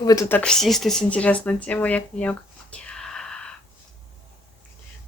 Ви тут так всістись, інтересна тема, як ніяк.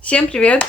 Всім привіт!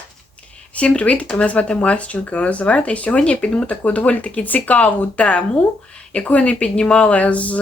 Всім привіт! Мене звати Масченко Єлизавета. І сьогодні я підніму таку доволі таки цікаву тему, яку я не піднімала з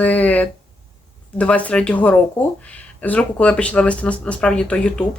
23-го року, з року, коли я почала вести насправді то YouTube.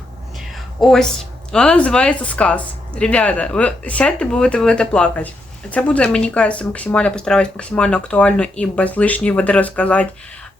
Ось, вона називається Сказ. Ребята, ви сядьте, бо ви будете плакати. Це буде, мені кажеться, максимально постараюсь максимально актуально і без лишньої води розказати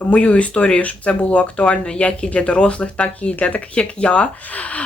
мою історію, щоб це було актуально як і для дорослих, так і для таких, як я.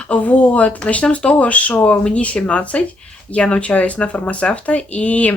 Вот. Начнемо з того, що мені 17, я навчаюсь на фармацевта, і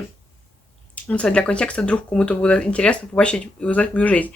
це для контексту, вдруг кому-то буде інтересно побачити і узнати мою життя.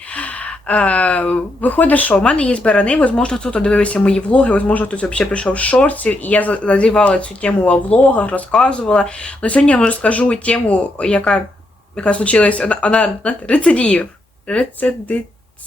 Е, виходить, що в мене є барани, возможно, хтось дивився мої влоги, возможно, хтось взагалі прийшов з шортів, і я задівала цю тему во влогах, розказувала. Но сьогодні я вам розкажу тему, яка, яка случилась, вона, вона знаєте, рецидив.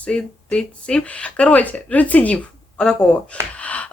Рецидицив. Коротше, рецидив. Отакого.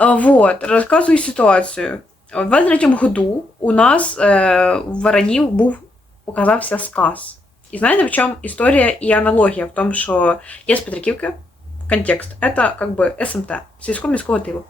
Е, Вот, розказую ситуацію. У 23-му году у нас е, в Варанів був оказався сказ. І знаєте, в чому історія і аналогія? В тому, що я з Петриківки, контекст, це как бы СМТ, сільського міського типу.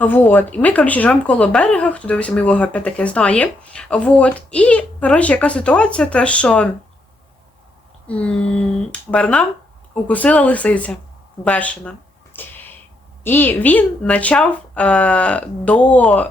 Вот. І ми, коротше, живемо коло берега, хто дивився мій опять таки знає. Вот. І, коротше, яка ситуація, те, що барна укусила лисиця бешена. І він почав е, до.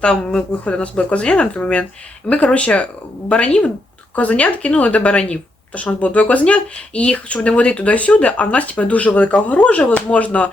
Там ми виходили, у нас були козенята на той момент. І ми, коротше, баранів, козенят кинули до баранів. Що у нас було двоє козенят, і їх, щоб не водити туди-сюди, а в нас типу, дуже велика огорожа, можливо,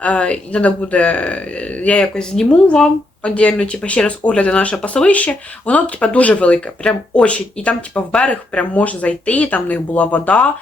е, треба буде, е, я якось зніму вам отдельно, типу, ще раз огляд на наше пасовище. Воно, типу, дуже велике, прям очень. І там, типу, в берег прям можна зайти, там в них була вода.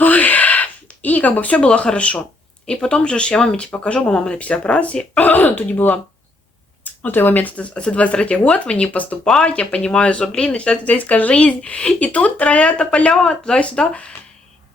Ой. І как бы все було хорошо. І потім же ж я мамі типу, кажу, бо мама мене після операції, тоді була у той момент, це це 23 год, мені поступать, я понимаю, що, блін, починається сільська жизнь, і тут траля поля, туди-сюди.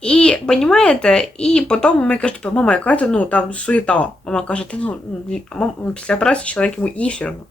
І, понимаєте, і потім ми кажуть, типу, мама, яка ти, ну, там, суєта. Мама каже, ти, ну, а мам, після операції чоловік йому і все одно.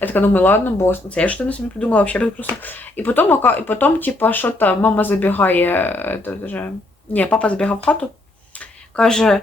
Я така думаю, ладно, бо це я що не собі придумала, взагалі просто. І потім, і потім, типа, що там, мама забігає, вже, ні, папа забігав в хату, каже,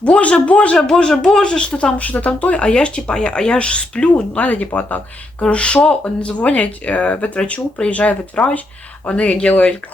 Боже, Боже, Боже, Боже, що там, що там той, а я ж типа, я, а я ж сплю, знаєте, типа так. Кажу, що вони дзвонять е, ветврачу, приїжджає ветврач, вони роблять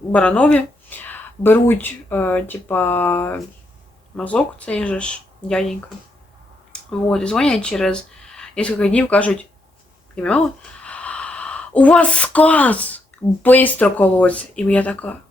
баранові, беруть, е, типа, мазок, цей же ж дяденька. Вот, і дзвонять через кілька днів, кажуть, ім'я мало? У вас сказ! Быстро колоть. І я така,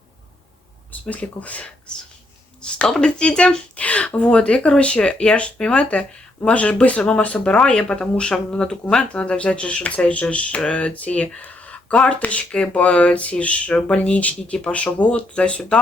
в смысле колоть? Что, простите? Вот, я, короче, я ж, понимаете, може быстро мама собирає, потому що на документи треба взяти же ж цей же ж е, ці карточки, бо ці ж больничні, типа, що вот, туди-сюди.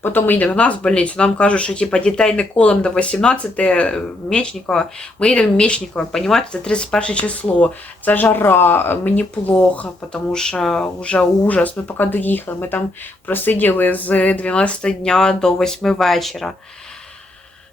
Потім ми йдемо в нас в больницю, нам кажуть, що типа дітей не колем до 18 е, Мечникова. Ми їдемо в Мечникова, понимаете, це 31 число, це жара, мені плохо, тому що вже ужас. Ми поки доїхали, ми там просиділи з 12 дня до 8 вечора.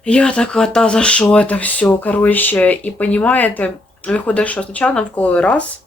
Я така, та за що це все? Коротше, і понимаєте, виходить, що спочатку нам вкололи раз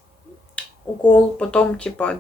укол, потім, типа,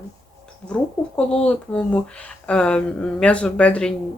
в руку вкололи, по-моєму, е, м'язобедрень.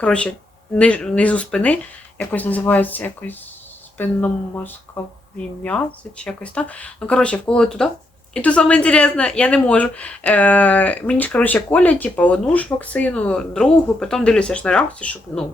Коротше, внизу спини, якось називається якось спинномозкові м'язи, чи якось так. Ну, коротше, вкололи туди. І тут саме інтересне, я не можу. Е, мені ж, коротше, колять, типу, одну ж вакцину, другу, потім дивлюся ж на реакцію, щоб, ну,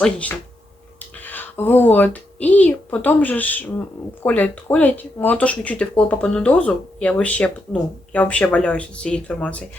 логічно. Вот. І потім же ж м, колять, колять. Мало то, що ви чуєте вколо папину дозу, я вообще, ну, я вообще валяюсь від цієї інформації.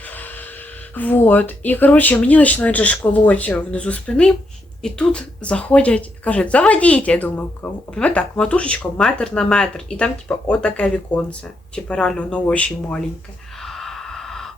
Вот. І, коротше, мені починають же колоть внизу спини, і тут заходять, кажуть, заводіть, я думаю, понимаете, так, матушечка метр на метр, і там, типа, отаке віконце. Типа, реально, воно очень маленьке.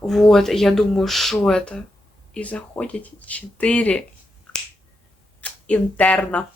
Вот, я думаю, що это? І заходять чотири інтерна.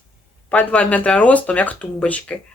По 2 метра ростом, як тумбочки.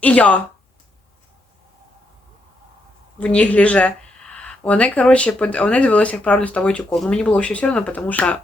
І я в них ліже. Вони, коротше, вони дивилися, як правильно ставити укол. Ну, мені було ще все одно, тому що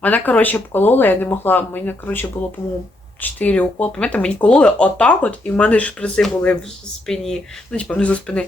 мене, коротше, обкололи, я не могла, мені, коротше, було, по-моєму, 4 уколи. Пам'ятаєте, мені кололи отак от, і в мене шприци були в спині, ну, типу, внизу спини.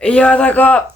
І я така.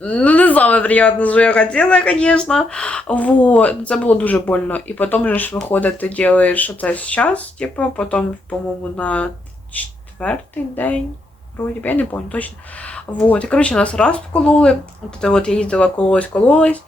Ну, не саме приємне, що я хотіла, звісно. Вот. Це було дуже больно. І потім же ж виходить, ти робиш оце зараз, типу, потім, по-моєму, на четвертий день. Я не пам'ятаю точно. Вот. І коротше, нас раз вкололи. От от я їздила, кололась, кололась.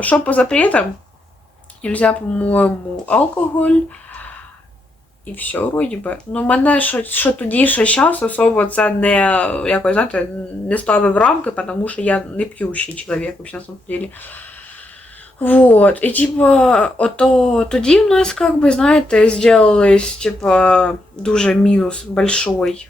Що по запретам? Нельзя, по-моєму, алкоголь. І все, вроді би. Ну, мене що, що тоді, що зараз особо це не якось, знаєте, не ставив в рамки, тому що я не п'ющий чоловік, на самом деле. Вот. І типа, ото тоді в нас, как би, знаєте, зробилось, типа, дуже мінус большой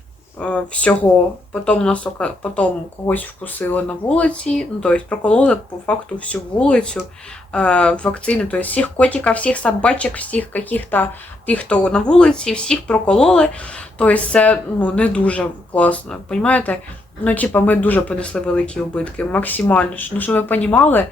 всього. Потім нас потім когось вкусили на вулиці, ну, тобто прокололи по факту всю вулицю е, вакцини, тобто всіх котиків, всіх собачок, всіх каких-то тих, хто на вулиці, всіх прокололи. Тобто це ну, не дуже класно. Понімаєте? Ну, типа, ми дуже понесли великі убитки, максимально. Ну, щоб ви понімали,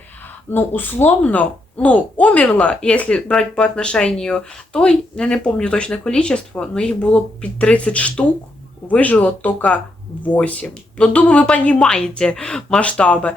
ну, условно, ну, умерла, якщо брати по отношению той, я не пам'ятаю точне количество, но їх було під 30 штук, вижило тільки 8. Ну, думаю, ви розумієте масштаби.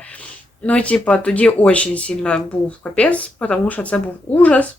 Ну, типа, тоді очень сильно був капець, тому що це був ужас.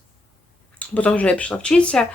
Потім вже я пішла вчитися.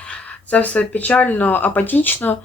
Це все печально, апатично.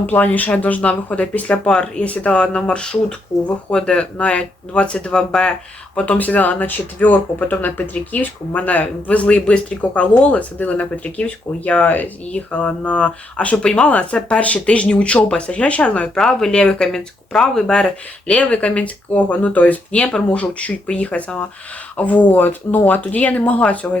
Плані, що я должна виходити після пар. Я сідала на маршрутку, виходить на 22Б, потім сідала на четверку, потім на Петриківську. Мене везли бистренько кололи, садили на Петриківську. Я їхала на. А щоб розуміла, це перші тижні учоби. Я зараз знаю правий, лівий Кам'янського, правий берег, лівий Кам'янського, ну тобто в Дніпр можу чуть-чуть поїхати сама. Вот. Ну, а тоді я не могла цього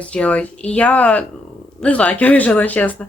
зробити. І я не знаю, як я вижила, чесно.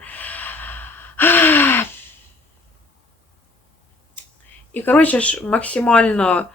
І, коротше ж, максимально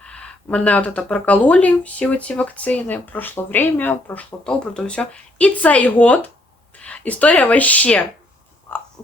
мене от это прокололи, всі оці вакцини. Пройшло время, пройшло то, пройшло все. І цей год історія вообще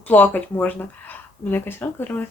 плакать можна. У мене якась ранка тримає.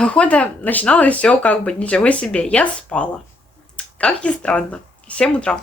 Виходить, все как бы ничего себе. Я спала. Как ни странно. 7 утра.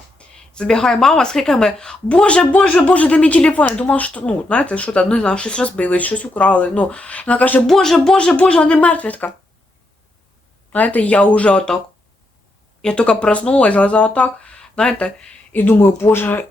Забігає мама з криками Боже, Боже, Боже, де мій телефон? Я думала, що, ну, знаєте, що там, не знаю, щось розбили, щось украли. Ну, вона каже, Боже, Боже, Боже, вони мертві. Я така. Знаєте, я уже отак. Я тільки проснулась, глаза отак, знаєте, і думаю, Боже?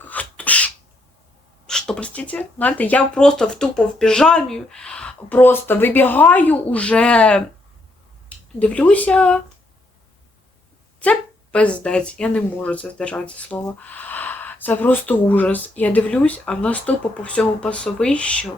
Що, простите? Знаєте, я просто в тупо в піжамі, просто вибігаю уже, дивлюся. Це пиздець, я не можу це здержати це слово. Це просто ужас. Я дивлюсь, а в нас тупо по всьому пасовищу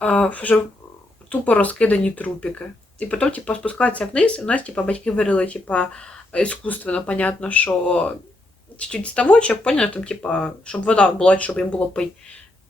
вже тупо розкидані трупики. І потім, типу, спускатися вниз, і у нас, типу, батьки вирили, типу, іскусственно, понятно, що чуть-чуть ставочок, поняли, там, типа, щоб вода була, щоб їм було пить.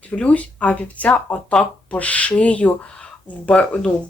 Дивлюсь, а вівця отак по шию в ба- ну,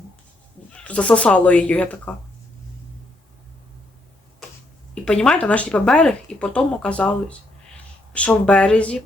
засосало її, я така. І понімаєте, наш типа берег, і потім оказалось, що в березі.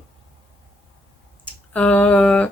Е,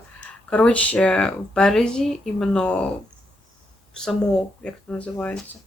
коротше, в березі, іменно в самому, як це називається?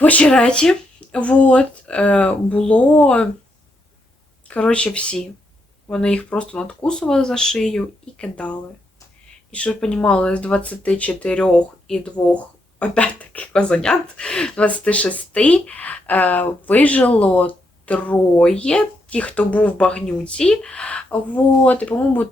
В очереті. Вот, е, було, коротше, всі. Вони їх просто надкусували за шию і кидали. І щоб ви розуміли, з 24 і двох, опять-таки, козенят, 26 е, вижило троє, ті, хто був в багнюці. Вот, і, по-моєму,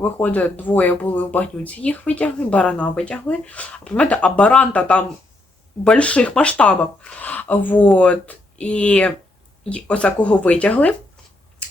виходить, двоє були в багнюці, їх витягли, барана витягли. А пам'ятаєте, а баранта там больших масштабах. Вот. І оце кого витягли.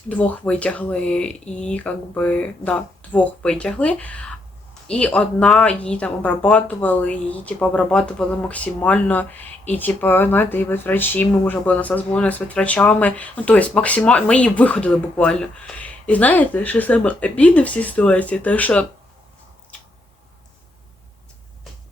Двох витягли, і как би, да, двох витягли. І одна її там обрабатували, її типу обрабатували максимально. І, типу, знаєте, і врачі, ми вже були на созвоні з врачами. Ну, тобто, максимально, ми її виходили буквально. І знаєте, що саме обідне в цій ситуації, те, що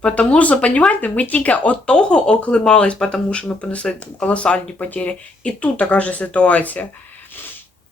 Потому що, понимаете, ми тільки от того оклимались, тому що ми понесли колосальні потери. І тут така ж ситуація.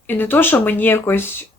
І не то, що мені якось.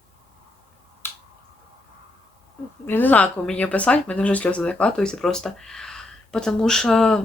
Я не знаю, як мені описати, мене вже сльози закатуються просто. Тому що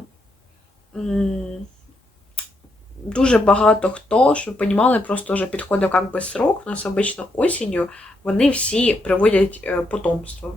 дуже багато хто, щоб ви розуміли, просто вже підходив як би срок, у нас обично осінню, вони всі приводять е, потомство.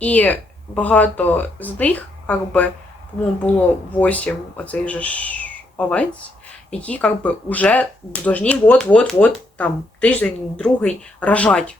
І багато з них, як би, по-моєму, було 8 оцих же овець, які как би уже должні вот-вот-вот там тиждень, другий рожать.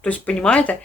Тобто, понимаете,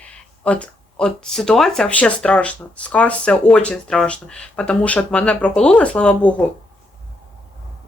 от, от ситуація вообще страшна. Сказ це очень страшно. Потому що от мене прокололи, слава Богу.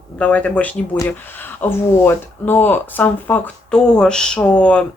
Давайте більше не будемо. Вот. Но сам факт того, що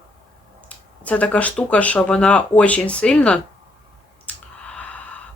це така штука, що вона очень сильна.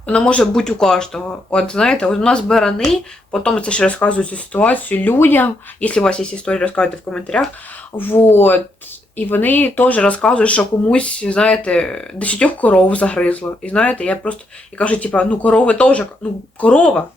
Вона може бути у кожного. От знаєте, у нас барани, потім це ще розказують цю ситуацію людям. Якщо у вас є історії, розказуйте в коментарях. Вот. І вони теж розказують, що комусь, знаєте, десятьох коров загризло. І знаєте, я просто я кажу, типа, ну корови теж, ну, корова.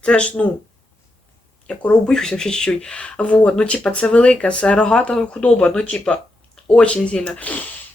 Це ж, ну. Я коров боюся ще чуть-чуть. Вот, ну, типа, це велика, це рогата худоба, ну, типа, очень сильно.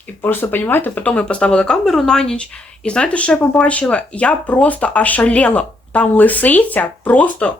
І просто, понимаєте, потім ми поставили камеру на ніч. І знаєте, що я побачила? Я просто ошалела. Там лисиця, просто,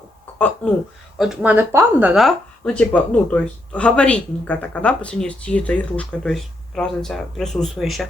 ну, от в мене панда, да? Ну, типа, ну, то есть, габаритненька така, да, по сравнению з цією ігрушкою, то есть, разниця присутствуюча.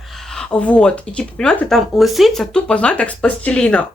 Вот. І, типу, понимаєте, там лисиця тупо, знаєте, як з пластиліна.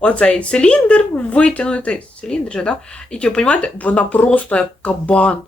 Оцей циліндр витягнутий, циліндр же, да? І, типу, понимаєте, вона просто як кабан.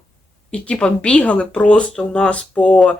І, типу, бігали просто у нас по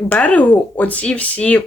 берегу оці всі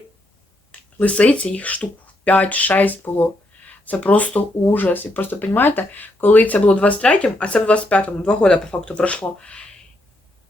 лисиці, їх штук 5-6 було. Це просто ужас. І просто, розумієте, коли це було в 23-му, а це в 25-му, два роки по факту пройшло.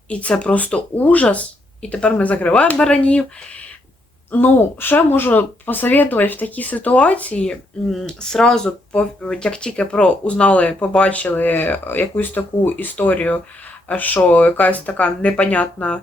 І це просто ужас. І тепер ми закриваємо баранів. Ну, що я можу посоветувати в такій ситуації? Сразу, як тільки про узнали, побачили якусь таку історію, що якась така непонятна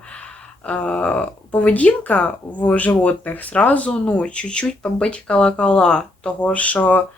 поведінка в животних, сразу, ну, чуть-чуть побить колокола. Того, що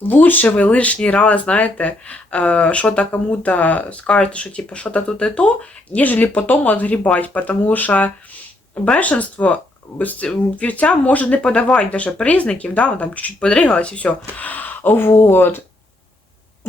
лучше ви лишній раз, знаєте, е, що-то кому-то скажете, що типу, що-то тут і то, ніжели потім отгрібати, тому що бешенство вівця може не подавати даже признаків, да, там чуть-чуть подригалась і все. Вот.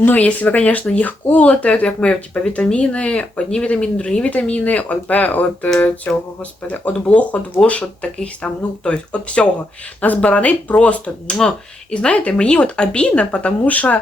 Ну, якщо ви, звісно, їх колите, як ми, типу, вітаміни, одні вітаміни, другі вітаміни, от Б, от цього, господи, от блох, от вош, от таких там, ну, тобто, от всього. Нас барани просто. Ну. І знаєте, мені от обідно, тому що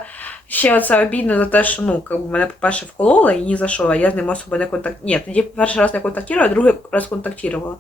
ще це обідно за те, що, ну, как би, мене, по-перше, вкололи і ні за що, я з ним особо не контактувала. Ні, тоді перший раз не контактувала, другий раз контактувала.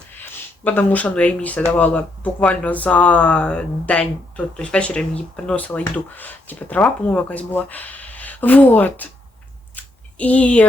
Потому що ну, я їй місце давала буквально за день. Тобто ввечері їй приносила їду. Типу трава, по-моєму, якась була. Вот. І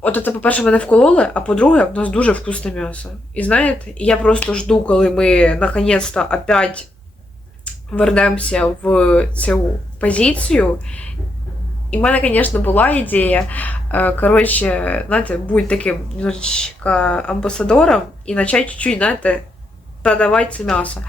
от це, по-перше, мене вкололи, а по-друге, в нас дуже вкусне м'ясо. І знаєте, я просто жду, коли ми наконець-то опять вернемося в цю позицію. І в мене, звісно, була ідея, е, коротше, знаєте, бути таким немножечко амбасадором і почати чуть-чуть, знаєте, продавати це м'ясо.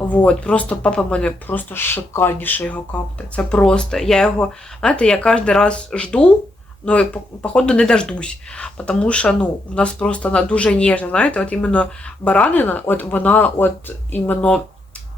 Вот, просто папа в мене просто шикарніше його капте. Це просто. Я його, знаєте, я кожен раз жду, но походу не дождусь. Потому що, ну, у нас просто вона дуже ніжна, знаєте, от іменно баранина, от вона, от іменно,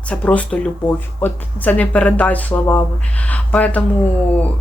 це просто любов. От це не передать словами. Поэтому,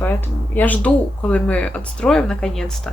поэтому я жду, коли ми відстроїмо наконец-то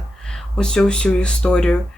ось цю всю історію.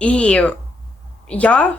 І я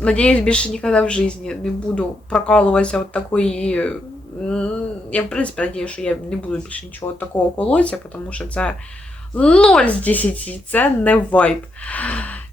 надеюсь, більше ніколи в житті не буду прокалуватися от такої. м, Я, в принципі, надію, що я не буду більше нічого такого колотися, тому що це 0 з 10, це не вайб.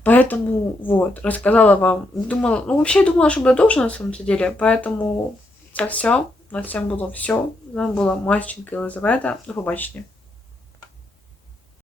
Поэтому вот, рассказала вам. Думала, ну вообще думала, що буде довше на самом деле, поэтому це все. На цьому було все. З нами була Мащенка Єлизавета. До побачення.